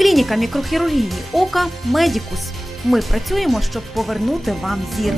Клініка мікрохірургії ока Медікус. Ми працюємо, щоб повернути вам зір.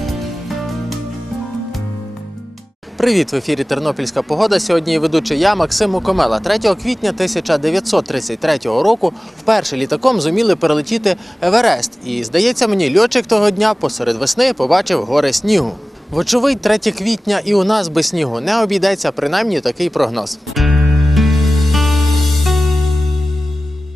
Привіт, в ефірі Тернопільська погода. Сьогодні ведучий я Максим Мукомела. 3 квітня 1933 року вперше літаком зуміли перелетіти Еверест. І здається мені, льотчик того дня посеред весни побачив гори снігу. Вочевидь, 3 квітня і у нас без снігу не обійдеться принаймні такий прогноз.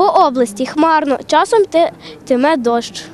По області хмарно, часом тиме дощ.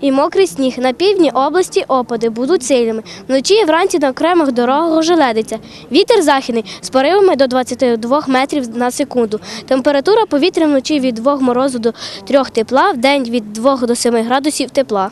І мокрий сніг. На півдні області опади будуть сильними. Вночі і вранці на окремих дорогах ожеледиться. Вітер західний з поривами до 22 метрів на секунду. Температура повітря вночі від 2 морозу до 3 тепла, в день від 2 до 7 градусів тепла.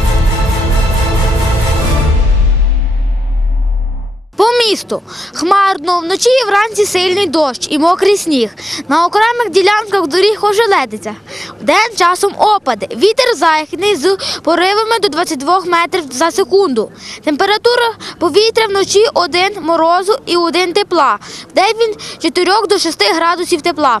Місту хмарно, вночі і вранці сильний дощ і мокрий сніг. На окремих ділянках доріг ожеледиться. День часом опади. Вітер західний з поривами до 22 метрів за секунду. Температура повітря вночі 1 морозу і 1 тепла. День він 4 до 6 градусів тепла.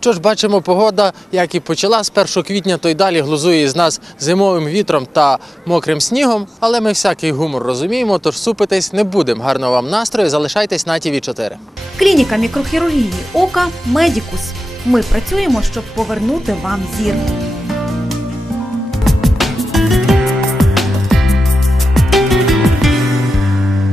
Що ж, бачимо, погода, як і почала з 1 квітня, то й далі глузує з нас зимовим вітром та мокрим снігом. Але ми всякий гумор розуміємо, тож супитись не будемо. Гарного вам настрою, залишайтесь на ТІВІ 4 Клініка мікрохірургії ока Медікус. Ми працюємо, щоб повернути вам зір.